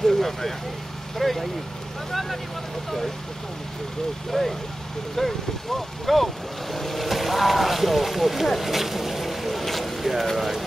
kan er maar mee. Drie. Oké. Drie, twee, go! Ah. Yeah, right.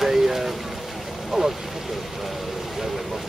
They, um, oh they lost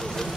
uh,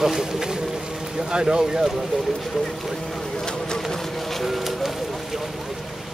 Gracias. Yeah, I know, yeah, but I don't it's going to uh,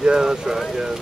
Yeah, that's right, yeah.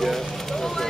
Yeah, that's